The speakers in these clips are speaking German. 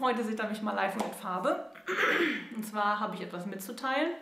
Heute seht ihr mich mal live und mit Farbe. Und zwar habe ich etwas mitzuteilen.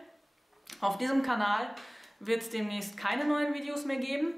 Auf diesem Kanal wird es demnächst keine neuen Videos mehr geben.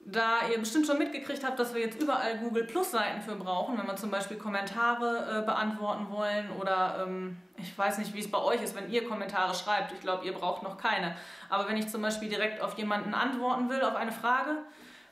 Da ihr bestimmt schon mitgekriegt habt, dass wir jetzt überall Google Plus Seiten für brauchen, wenn wir zum Beispiel Kommentare äh, beantworten wollen oder ähm, ich weiß nicht, wie es bei euch ist, wenn ihr Kommentare schreibt. Ich glaube, ihr braucht noch keine. Aber wenn ich zum Beispiel direkt auf jemanden antworten will, auf eine Frage,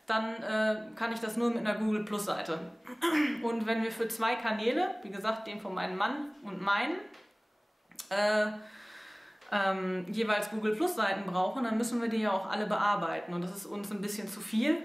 dann äh, kann ich das nur mit einer Google Plus Seite. Und wenn wir für zwei Kanäle, wie gesagt, den von meinem Mann und meinen, äh, ähm, jeweils Google Plus Seiten brauchen, dann müssen wir die ja auch alle bearbeiten und das ist uns ein bisschen zu viel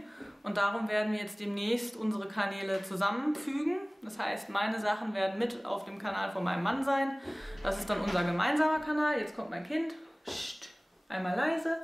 und darum werden wir jetzt demnächst unsere Kanäle zusammenfügen. Das heißt, meine Sachen werden mit auf dem Kanal von meinem Mann sein. Das ist dann unser gemeinsamer Kanal. Jetzt kommt mein Kind. Psst, einmal leise.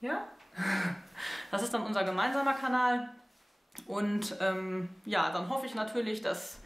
Ja? Das ist dann unser gemeinsamer Kanal. Und ähm, ja, dann hoffe ich natürlich, dass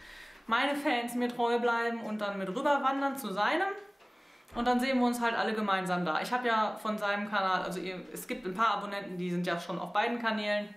meine Fans mir treu bleiben und dann mit rüberwandern zu seinem. Und dann sehen wir uns halt alle gemeinsam da. Ich habe ja von seinem Kanal, also ihr, es gibt ein paar Abonnenten, die sind ja schon auf beiden Kanälen.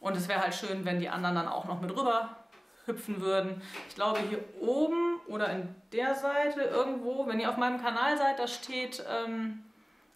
Und es wäre halt schön, wenn die anderen dann auch noch mit rüber hüpfen würden. Ich glaube hier oben oder in der Seite irgendwo, wenn ihr auf meinem Kanal seid, da steht ähm,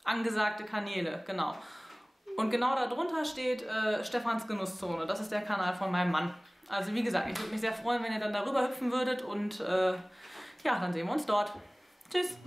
angesagte Kanäle, genau. Und genau darunter steht äh, Stefans Genusszone. Das ist der Kanal von meinem Mann. Also wie gesagt, ich würde mich sehr freuen, wenn ihr dann darüber hüpfen würdet und äh, ja, dann sehen wir uns dort. Tschüss!